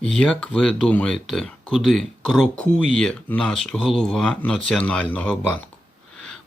Як ви думаєте, куди крокує наш голова Національного банку?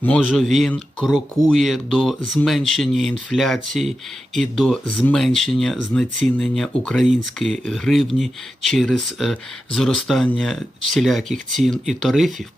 Може, він крокує до зменшення інфляції і до зменшення знецінення української гривні через е, зростання всіляких цін і тарифів?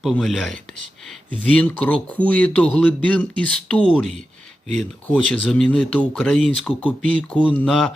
Помиляєтесь. Він крокує до глибин історії. Він хоче замінити українську копійку на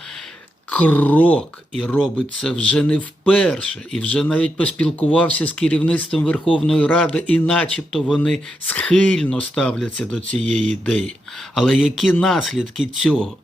крок і робить це вже не вперше, і вже навіть поспілкувався з керівництвом Верховної Ради, і начебто вони схильно ставляться до цієї ідеї. Але які наслідки цього?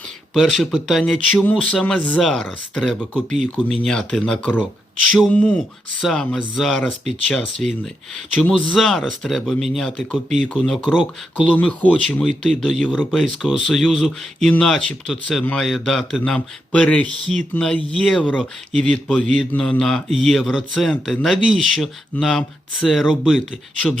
Перше питання: чому саме зараз треба копійку міняти на крок? Чому саме зараз під час війни? Чому зараз треба міняти копійку на крок, коли ми хочемо йти до Європейського Союзу, і начебто це має дати нам перехід на євро і відповідно на євроценти? Навіщо нам це робити? Щоб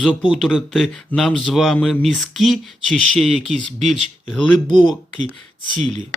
запутати нам з вами мізки чи ще якісь більш глибокі цілі?